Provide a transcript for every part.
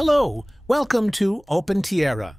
Hello, welcome to Opentiera.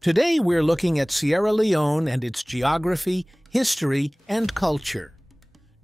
Today we're looking at Sierra Leone and its geography, history, and culture.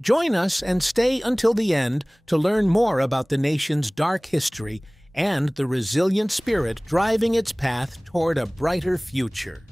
Join us and stay until the end to learn more about the nation's dark history and the resilient spirit driving its path toward a brighter future.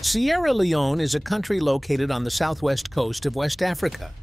Sierra Leone is a country located on the southwest coast of West Africa.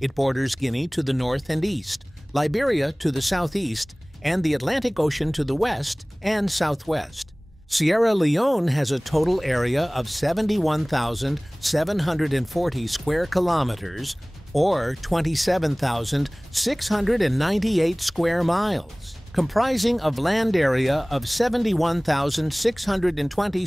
It borders Guinea to the north and east, Liberia to the southeast, and the Atlantic Ocean to the west and southwest. Sierra Leone has a total area of 71,740 square kilometers, or 27,698 square miles, comprising of land area of 71,620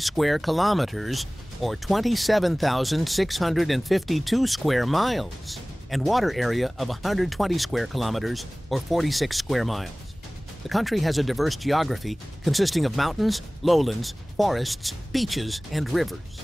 square kilometers, or 27,652 square miles, and water area of 120 square kilometers, or 46 square miles. The country has a diverse geography consisting of mountains, lowlands, forests, beaches, and rivers.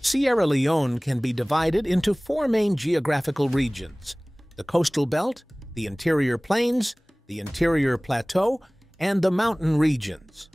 Sierra Leone can be divided into four main geographical regions the coastal belt, the interior plains, the interior plateau, and the mountain regions.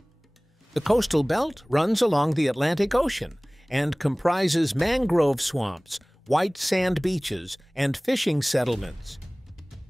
The coastal belt runs along the Atlantic Ocean and comprises mangrove swamps, white sand beaches, and fishing settlements.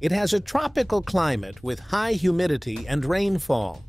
It has a tropical climate with high humidity and rainfall.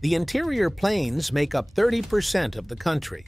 The interior plains make up 30% of the country.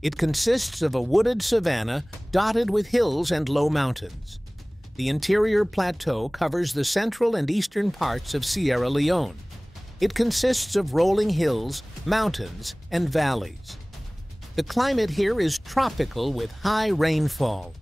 It consists of a wooded savanna dotted with hills and low mountains. The interior plateau covers the central and eastern parts of Sierra Leone. It consists of rolling hills, mountains, and valleys. The climate here is tropical with high rainfall.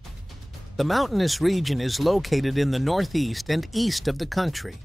The mountainous region is located in the northeast and east of the country.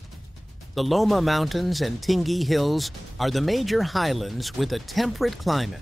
The Loma Mountains and Tingi Hills are the major highlands with a temperate climate.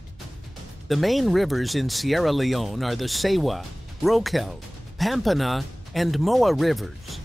The main rivers in Sierra Leone are the Sewa, Rokel, Pampana, and Moa rivers.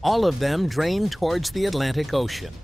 All of them drain towards the Atlantic Ocean.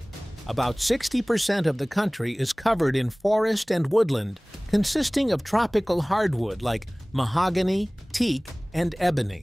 About 60% of the country is covered in forest and woodland, consisting of tropical hardwood like mahogany, teak, and ebony.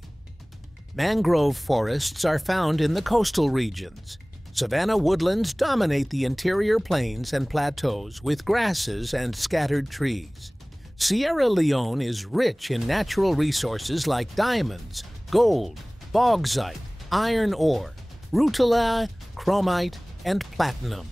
Mangrove forests are found in the coastal regions. Savanna woodlands dominate the interior plains and plateaus with grasses and scattered trees. Sierra Leone is rich in natural resources like diamonds, gold, bauxite, iron ore, rutile, chromite, and platinum.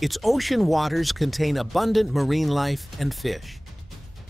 Its ocean waters contain abundant marine life and fish.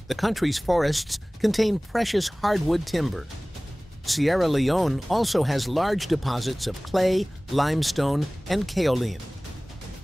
The country's forests contain precious hardwood timber, Sierra Leone also has large deposits of clay, limestone, and kaolin.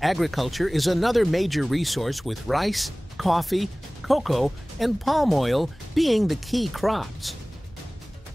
Agriculture is another major resource with rice, coffee, cocoa, and palm oil being the key crops.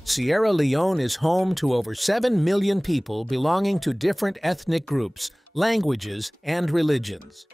Sierra Leone is home to over 7 million people belonging to different ethnic groups, languages, and religions.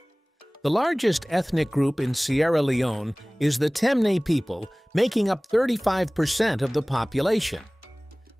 The largest ethnic group in Sierra Leone is the Temne people, making up 35% of the population.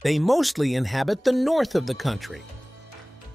They mostly inhabit the north of the country.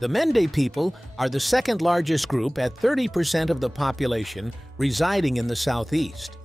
The Mende people are the second largest group at 30% of the population residing in the southeast.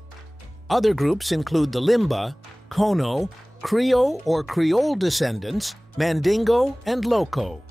Other groups include the Limba, Kono, Krio or Creole descendants, Mandingo, and Loko.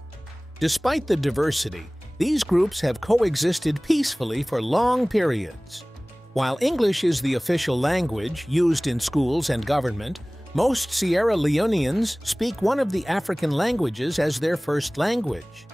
Despite the diversity, these groups have coexisted peacefully for long periods. While English is the official language used in schools and government, most Sierra Leoneans speak one of the African languages as their first language.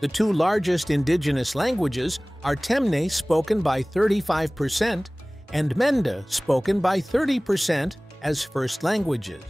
The two largest indigenous languages are Temne, spoken by 35%, and Mende, spoken by 30% as first languages.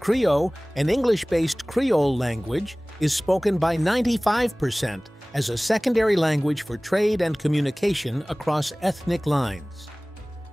Creole, an English-based Creole language, is spoken by 95% as a secondary language for trade and communication across ethnic lines.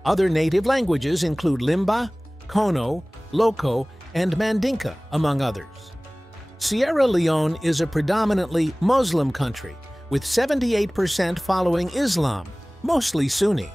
Other native languages include Limba, Kono, Loko, and Mandinka, among others. Sierra Leone is a predominantly Muslim country, with 78% following Islam, mostly Sunni.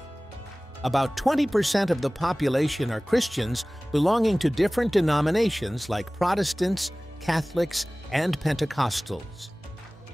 About 20% of the population are Christians belonging to different denominations like Protestants, Catholics, and Pentecostals.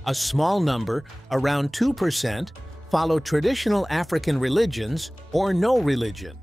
A small number, around 2%, follow traditional African religions or no religion.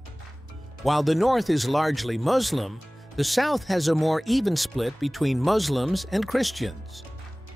While the North is largely Muslim, the South has a more even split between Muslims and Christians.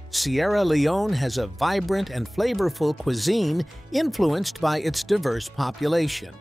Sierra Leone has a vibrant and flavorful cuisine influenced by its diverse population.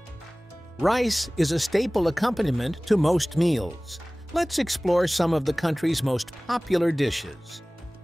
Rice is a staple accompaniment to most meals. Let's explore some of the country's most popular dishes.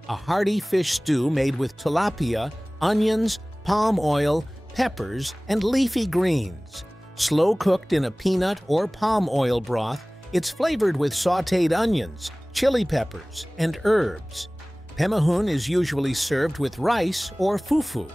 A hearty fish stew made with tilapia, onions, palm oil, peppers, and leafy greens. Slow cooked in a peanut or palm oil broth, it's flavored with sauteed onions, chili peppers, and herbs. Pemahun is usually served with rice or fufu.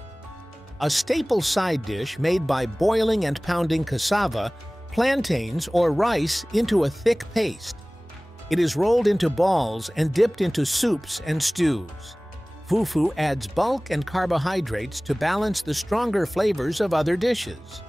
A staple side dish made by boiling and pounding cassava, plantains, or rice into a thick paste. It is rolled into balls and dipped into soups and stews. Fufu adds bulk and carbohydrates to balance the stronger flavors of other dishes.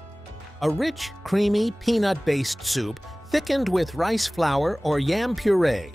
A rich, creamy, peanut-based soup thickened with rice flour or yam puree.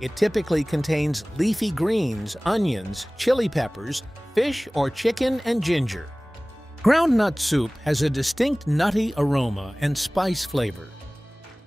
It typically contains leafy greens, onions, chili peppers, fish or chicken, and ginger. Groundnut soup has a distinct nutty aroma and spice flavor.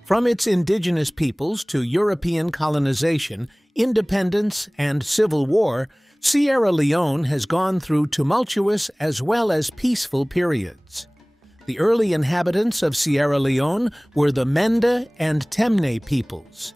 From its indigenous peoples to European colonization, independence, and civil war, Sierra Leone has gone through tumultuous as well as peaceful periods. The early inhabitants of Sierra Leone were the Mende and Temne peoples.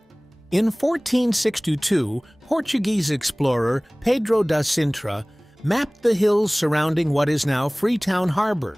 In 1462, Portuguese explorer Pedro da Sintra mapped the hills surrounding what is now Freetown Harbor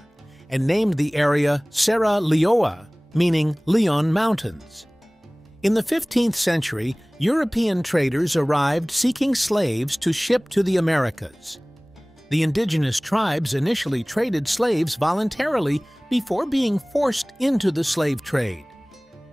and named the area Serra Leoa, meaning Lion Mountains. In the 15th century, European traders arrived seeking slaves to ship to the Americas. The indigenous tribes initially traded slaves voluntarily before being forced into the slave trade.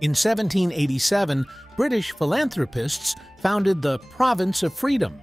In 1787, British philanthropists founded the Province of Freedom,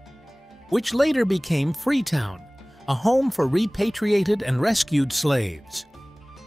which later became Freetown, a home for repatriated and rescued slaves.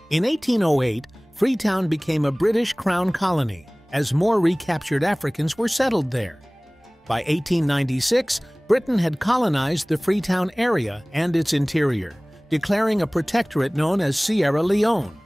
In 1808, Freetown became a British Crown colony as more recaptured Africans were settled there. By 1896, Britain had colonized the Freetown area and its interior, declaring a protectorate known as Sierra Leone.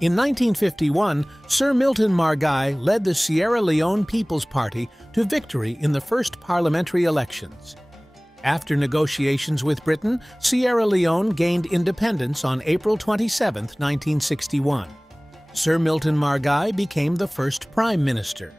In 1951, Sir Milton Margai led the Sierra Leone People's Party to victory in the first parliamentary elections. After negotiations with Britain, Sierra Leone gained independence on April 27, 1961. Sir Milton Margai became the first Prime Minister.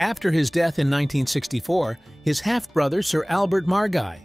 After his death in 1964, his half-brother Sir Albert Margai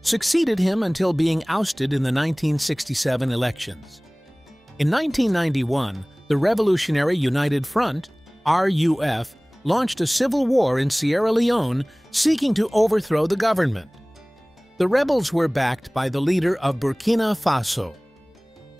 succeeded him until being ousted in the 1967 elections. In 1991, the Revolutionary United Front, RUF, launched a civil war in Sierra Leone seeking to overthrow the government. The rebels were backed by the leader of Burkina Faso,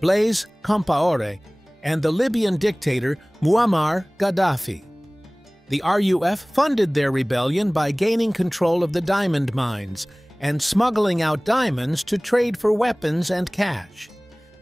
Blaise Compaoré, and the Libyan dictator Muammar Gaddafi. The RUF funded their rebellion by gaining control of the diamond mines and smuggling out diamonds to trade for weapons and cash.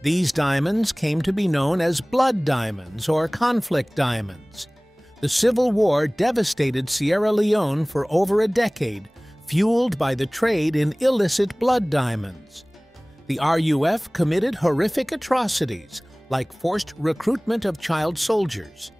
These diamonds came to be known as blood diamonds or conflict diamonds. The Civil War devastated Sierra Leone for over a decade, fueled by the trade in illicit blood diamonds. The RUF committed horrific atrocities, like forced recruitment of child soldiers.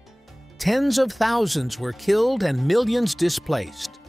Tens of thousands were killed and millions displaced.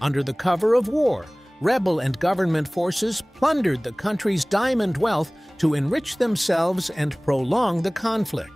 Under the cover of war, rebel and government forces plundered the country's diamond wealth to enrich themselves and prolong the conflict.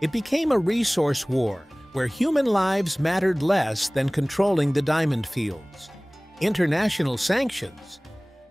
It became a resource war where human lives mattered less than controlling the diamond fields. International sanctions,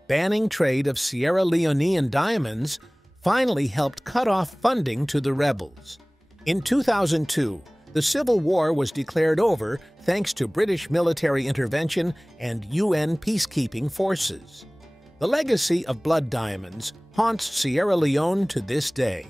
banning trade of Sierra Leonean diamonds, finally helped cut off funding to the rebels. In 2002, the Civil War was declared over thanks to British military intervention and UN peacekeeping forces. The legacy of blood diamonds haunts Sierra Leone to this day.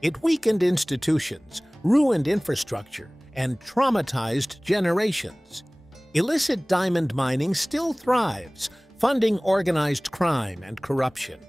It weakened institutions, ruined infrastructure, and traumatized generations. Illicit diamond mining still thrives, funding organized crime and corruption.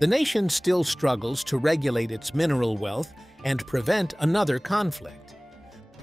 The nation still struggles to regulate its mineral wealth and prevent another conflict.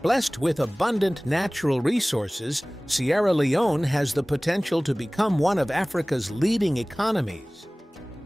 Blessed with abundant natural resources, Sierra Leone has the potential to become one of Africa's leading economies.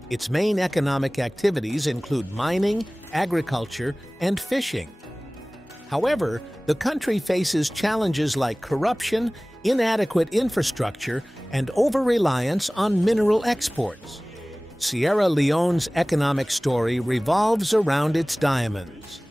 Its main economic activities include mining, agriculture, and fishing. However, the country faces challenges like corruption, inadequate infrastructure, and over-reliance on mineral exports. Sierra Leone's economic story revolves around its diamonds.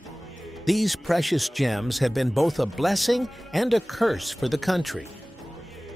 These precious gems have been both a blessing and a curse for the country.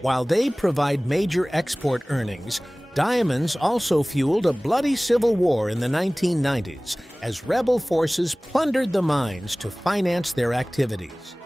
While they provide major export earnings, diamonds also fueled a bloody civil war in the 1990s as rebel forces plundered the mines to finance their activities.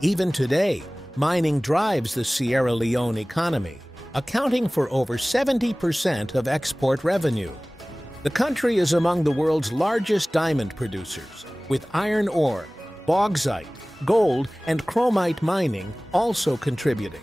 Even today, mining drives the Sierra Leone economy, accounting for over 70% of export revenue. The country is among the world's largest diamond producers, with iron ore, bauxite, gold, and chromite mining also contributing.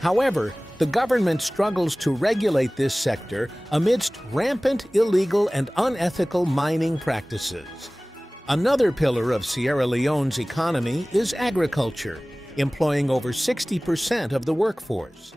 However, the government struggles to regulate this sector amidst rampant illegal and unethical mining practices. Another pillar of Sierra Leone's economy is agriculture, employing over 60% of the workforce.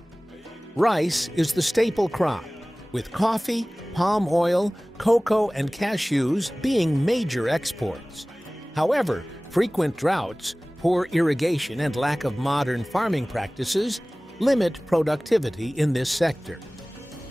Rice is the staple crop, with coffee, palm oil, cocoa, and cashews being major exports. However, frequent droughts, poor irrigation, and lack of modern farming practices limit productivity in this sector.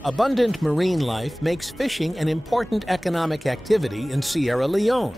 Abundant marine life makes fishing an important economic activity in Sierra Leone.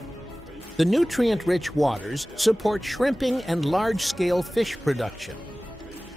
The nutrient-rich waters support shrimping and large-scale fish production.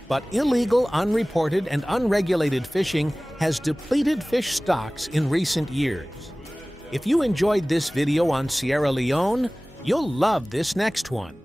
But illegal, unreported, and unregulated fishing has depleted fish stocks in recent years. If you enjoyed this video on Sierra Leone, you'll love this next one.